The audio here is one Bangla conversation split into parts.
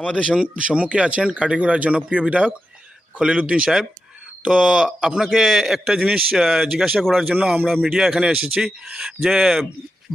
আমাদের সম্মুখে আছেন কাটিগড়ার জনপ্রিয় বিধায়ক খলিলুদ্দিন সাহেব। তো আপনাকে একটা জিনিস জিজ্ঞাসা করার জন্য আমরা মিডিয়া এখানে এসেছি যে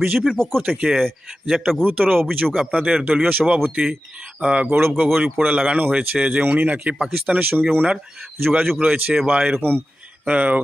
বিজেপির পক্ষ থেকে যে একটা গুরুতর অভিযোগ আপনাদের দলীয় সভাপতি গৌরব গগৈর উপরে লাগানো হয়েছে যে উনি নাকি পাকিস্তানের সঙ্গে ওনার যোগাযোগ রয়েছে বা এরকম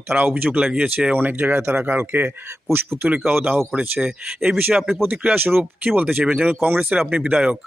তারা অভিযোগ লাগিয়েছে, অনেক জায়গায় তারা কালকে পুষ্পতুলিকাও দাহ করেছে। এই বিষয়ে আপনি প্রতিক্রিয়া স্বরূপ কী বলতে চাইবেন? যেন কংগ্রেসের আপনি বিধায়ক।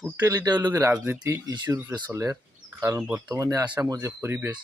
টোটাল এটা হলো রাজনীতি ইস্যুর উপরে চলে। কারণ বর্তমানে আসামও যে পরিবেশ,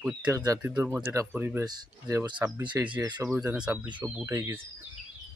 প্রত্যেক জাতি ধর্ম যেটা পরিবেশ, যে ছাব্বিশ আইসে সবই জানে ছাব্বিশশো ভোট হয়ে গেছে।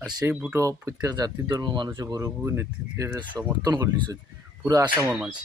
আর সেই ভোটও প্রত্যেক জাতি ধর্ম মানুষের গৌরবী নেতৃত্বের সমর্থন করলিছে পুরো আসামের মানুষ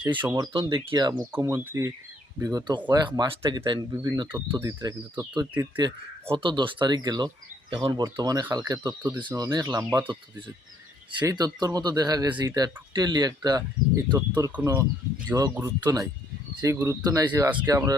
সেই সমর্থন দেখিয়া মুখ্যমন্ত্রী বিগত কয়েক মাস থেকে তাই বিভিন্ন তথ্য দিতে থাকে। কিন্তু তথ্য দিতে কত দশ তারিখ গেল, এখন বর্তমানে কালকে তথ্য দিয়েছেন অনেক লম্বা তথ্য দিয়েছেন সেই তথ্যর মতো দেখা গেছে, এটা টোটালি একটা এই তথ্যর কোনো জ- গুরুত্ব নাই। সেই গুরুত্ব নাই সে আজকে আমরা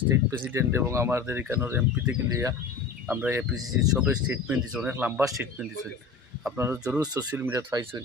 স্টেট প্রেসিডেন্ট এবং আমাদের এখানের এমপি থেকে লিয়া আমরা এপিসি সবের স্টেটমেন্ট দিচ্ছি অনেক লম্বা স্টেটমেন্ট দিচ্ছি আপনারা জরুর সোশ্যাল মিডিয়াত পাইছেন,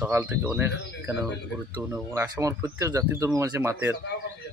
সকাল থেকে অনেক কেন গুরুত্বপূর্ণ আসামের প্রত্যেক জাতি ধর্ম মানুষের মাতের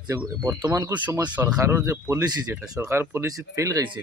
যে বর্তমানকার সময় সরকারের যে পলিসি যেটা, সরকার পলিসি ফেল খাইছে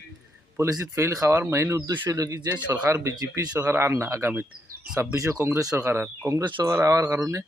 পলিসিত ফেল খাওয়ার মেইন উদ্দেশ্য হলো কি যে সরকার বিজেপি সরকার আর না, আগামীত। ছাব্বিশে কংগ্রেস সরকার আর। কংগ্রেস সরকার হওয়ার কারণে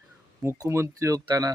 মুখ্যমন্ত্রী হোক তানা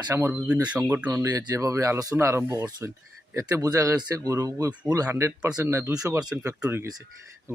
আসামের বিভিন্ন সংগঠন নিয়ে যেভাবে আলোচনা আরম্ভ করছেন, এতে বোঝা গেছে গৌরবগৈ ফুল হান্ড্রেড পার্সেন্ট না, দুইশো পার্সেন্ট ফ্যাক্টরি গেছে।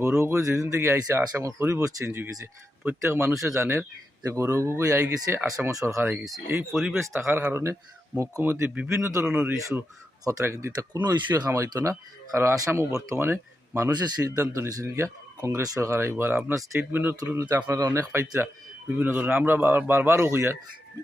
গৌরবগৈ যেদিন থেকে আইসে আসামের পরিবেশ চেঞ্জ হয়ে গেছে। প্রত্যেক মানুষে জানে যে গৌরবগৈ আই গেছে, আসামের সরকার আই গেছে। এই পরিবেশ থাকার কারণে মুখ্যমন্ত্রী বিভিন্ন ধরনের ইস্যু খতরা কিন্তু এটা কোনো ইস্যুয়ে খামাইতো না। কারণ আসামও বর্তমানে মানুষের সিদ্ধান্ত নিয়েছেন গিয়া কংগ্রেস সরকার আইব আর আপনার স্টেটমেন্টের তুলনাতে আপনারা অনেক পাইতরা বিভিন্ন ধরনের। আমরা বার- বারবারও হইয়া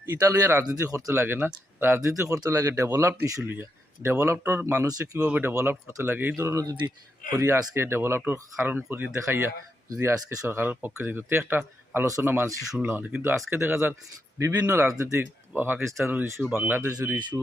ইটা লইয়া রাজনীতি করতে লাগে না। রাজনীতি করতে লাগে ডেভেলপড ইস্যু লইয়া। ডেভেলপটর মানুষে কীভাবে ডেভেলপ করতে লাগে? এই ধরনের যদি করিয়া আজকে ডেভেলপটর কারণ করি দেখাইয়া, যদি আজকে সরকারের পক্ষে দিত তে একটা আলোচনা মানুষ শুনলাম কিন্তু আজকে দেখা যায় বিভিন্ন রাজনীতিক পাকিস্তানের ইস্যু বাংলাদেশের ইস্যু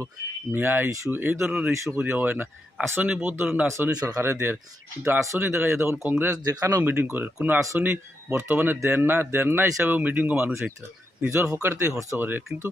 মিয়া ইস্যু এই ধরনের ইস্যু করিয়া হয় না আসনি বহুত ধরনের আসনি সরকারে দেয়। কিন্তু আসনি দেখা যায় তখন কংগ্রেস যেখানেও মিটিং করে কোনো আসনি বর্তমানে দেন না দেন না হিসাবেও মিটিংও মানুষ আইতে নিজের ফকারতেই খরচ করে কিন্তু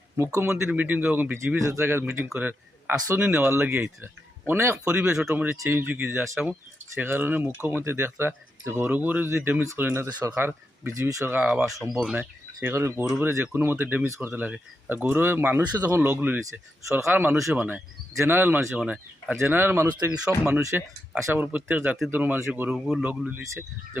মুখ্যমন্ত্রীর মিটিং এবং বিজেপি জায়গায় মিটিং করে আসনি নেওয়ার লাগিয়ে আইতে অনেক পরিবেশ অটোমেটিক চেঞ্জ হয়ে গিয়ে আসামও সে কারণে মুখ্যমন্ত্রী দেখতা যে গৌরবরে যদি ড্যামেজ করে না সরকার বিজেপি সরকার আবার সম্ভব নয় সেই কারণে গৌরবের যে কোনো মতে ড্যামেজ করতে লাগে। আর গরু মানুষে যখন লোক লিয়েছে সরকার মানুষে বানায় জেনারেল মানুষে বানায়। আর জেনারেল মানুষ থেকে সব মানুষে আসামের প্রত্যেক জাতির ধর্ম মানুষের গৌরবগুর লোক লিয়েছে যে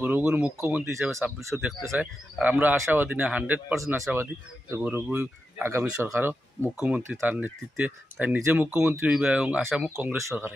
গৌরবগুর মুখ্যমন্ত্রী হিসেবে ছাব্বিশশো দেখতে চায়। আর আমরা আশাবাদী না হান্ড্রেড পার্সেন্ট আশাবাদী যে গৌরবগুই আগামী সরকারও মুখ্যমন্ত্রী তার নেতৃত্বে, তাই নিজে মুখ্যমন্ত্রী হইবে এবং আসামও কংগ্রেস সরকার।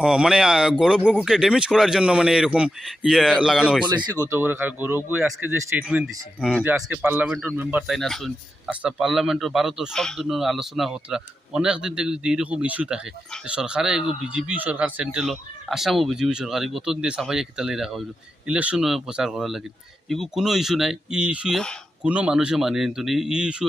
ও মানে গৌরব গগৈকে ড্যামেজ করার জন্য মানে এরকম ইয়ে লাগানো হয়েছে। বলেছি গত করে কারণ গৌরবগুই আজকে যে স্টেটমেন্ট দিছে যদি আজকে পার্লামেন্টের মেম্বার তাই না শুন আজকে পার্লামেন্টের ভারতের সব ধরনের আলোচনা হতরা অনেক দিন থেকে যদি এইরকম ইস্যু থাকে যে সরকারে এগুলো বিজেপি সরকার সেন্ট্রেলও আসামও বিজেপি সরকার এগুলো অতদিন দিয়ে সাফাইয়া কিতালে রাখা হইল ইলেকশন প্রচার করার লাগে। এগুলো কোনো ইস্যু নাই ই ইস্যুয়ে কোনো মানুষে মানি নিত ই ইস্যু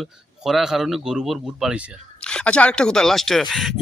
করার কারণে গৌরবর ভোট বাড়িছে আর। আচ্ছা আরেকটা কথা লাস্ট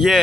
ইয়ে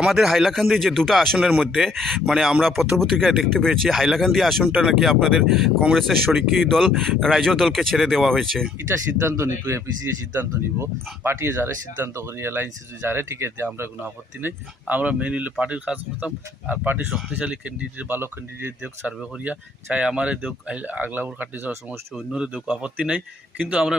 আমাদের হাইলাকান্দি যে দুটো আসনের মধ্যে মানে আমরা পত্রপত্রিকায় দেখতে পেয়েছি, হাইলাকান্দি আসনটা নাকি আপনাদের কংগ্রেসের শরিকি দল রাইজর দলকে ছেড়ে দেওয়া হয়েছে। এটা সিদ্ধান্ত নিব এপিসি সিদ্ধান্ত নিব। পার্টি যারে সিদ্ধান্ত করি অ্যালায়েন্সে যারে, ঠিক আছে, আমরা কোনো আপত্তি নেই। আমরা মেন মেনলি পার্টির কাজ করতাম, আর পার্টি শক্তিশালী ক্যান্ডিডেট ভালো ক্যান্ডিডেট দেখ সার্ভে করিয়া, চাই আমারে দেখ আগলাউর খাটি যাওয়ার সমস্ত অন্যরে দেখ আপত্তি নাই। কিন্তু আমরা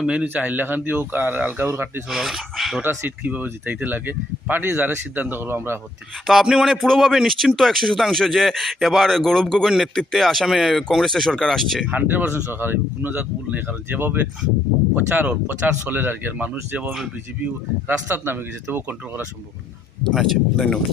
মেন হচ্ছে হাইলাকান্দি হোক, আর আলগাউর খাটি হোক, দুটা সিট কীভাবে জিতাইতে লাগে পার্টি যারা সিদ্ধান্ত করব আমরা আপত্তি তো আপনি মানে পুরোভাবে নিশ্চিন্ত একশো শতাংশ যে এবার গৌরব গগৈর নেতৃত্বে আসামে কংগ্রেসের সরকার আসছে? হান্ড্রেড পার্সেন্ট সরকার কোনো জাত ভুল নেই কারণ যেভাবে প্রচার ওর প্রচার চলে আর কি আর মানুষ যেভাবে বিজেপি রাস্তার নামে গেছে তবু কন্ট্রোল করা সম্ভব না। আচ্ছা ধন্যবাদ।